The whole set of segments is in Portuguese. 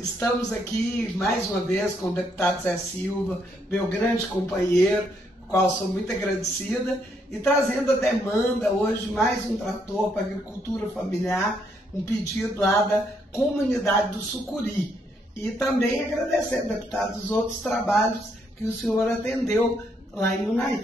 Estamos aqui mais uma vez com o deputado Zé Silva, meu grande companheiro, qual sou muito agradecida, e trazendo a demanda hoje mais um trator para agricultura familiar, um pedido lá da comunidade do Sucuri. E também agradecendo, deputado, os outros trabalhos que o senhor atendeu lá em Unai.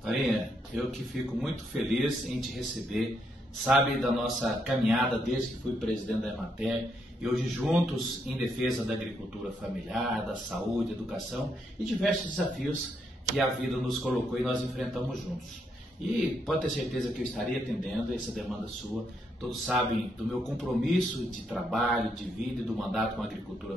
Farinha, eu que fico muito feliz em te receber, sabe da nossa caminhada desde que fui presidente da Emater e hoje juntos em defesa da agricultura familiar, da saúde, educação e diversos desafios que a vida nos colocou e nós enfrentamos juntos. E pode ter certeza que eu estaria atendendo essa demanda sua. Todos sabem do meu compromisso de trabalho, de vida e do mandato com a agricultura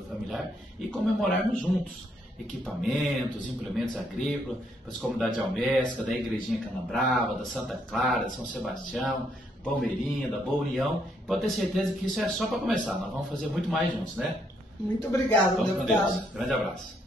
familiar e comemorarmos juntos equipamentos, implementos agrícolas para as comunidades de Almesca, da Igrejinha Canabrava, da Santa Clara, São Sebastião, Palmeirinha, da Boa União. Pode ter certeza que isso é só para começar. Nós vamos fazer muito mais juntos, né? Muito obrigado, Vamos deputado. Grande abraço.